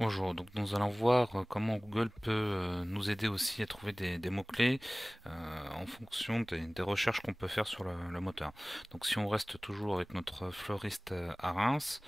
Bonjour, donc nous allons voir euh, comment Google peut euh, nous aider aussi à trouver des, mots-clés euh, en fonction des, recherches qu'on peut faire sur le, moteur. Donc si on reste toujours avec notre fleuriste à Reims,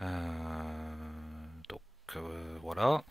donc voilà,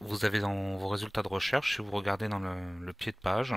vous avez dans vos résultats de recherche, si vous regardez dans le pied de page,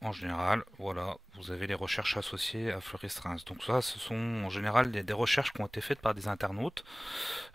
en général, voilà, vous avez les recherches associées à Fleuriste Reims. Donc ça, ce sont en général des, recherches qui ont été faites par des internautes.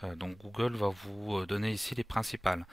Euh, donc Google va vous euh, donner ici les principales.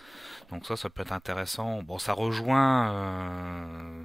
Donc ça, ça peut être intéressant. Bon, ça rejoint euh,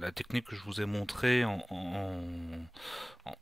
la, technique que je vous ai montrée en-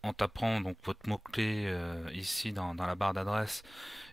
en- tapant donc votre mot-clé euh, ici dans, la barre d'adresse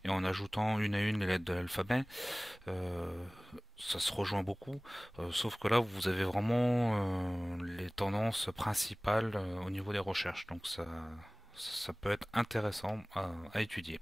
et en ajoutant une à une les lettres de l'alphabet. Euh, ça se rejoint beaucoup, euh, sauf que là vous avez vraiment les tendances principales au niveau des recherches. Donc ça, ça peut être intéressant à à étudier.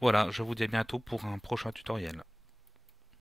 Voilà, je vous dis à bientôt pour un prochain tutoriel.